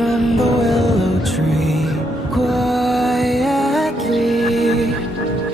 from the willow tree Quietly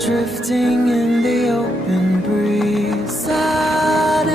Drifting in the open breeze. Suddenly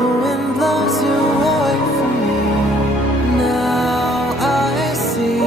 The wind blows you away from me. Now I see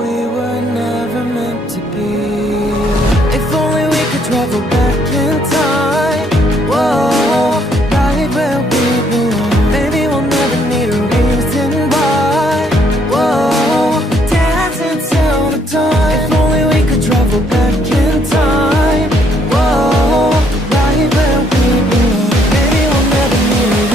We were never meant to be.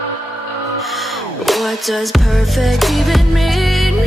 What does perfect even mean?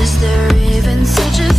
Is there even such a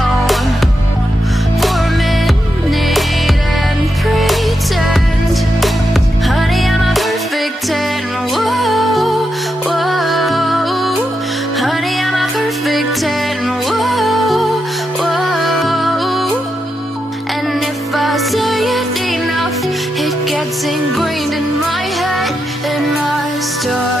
in my head and I start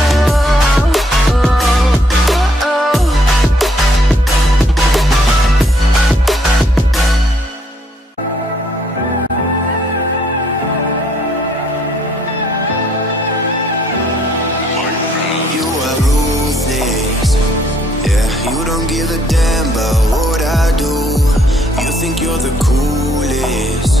give a damn about what I do You think you're the coolest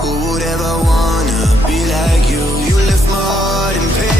Who would ever wanna be like you? You left my heart in pain